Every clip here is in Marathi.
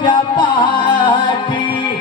देवाच्या पहाटी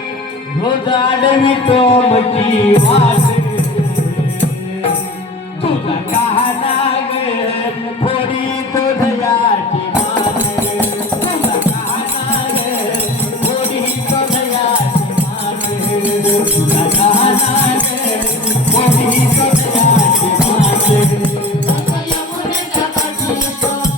रोज आडवितो मची वाट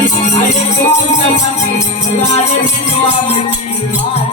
I am going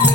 to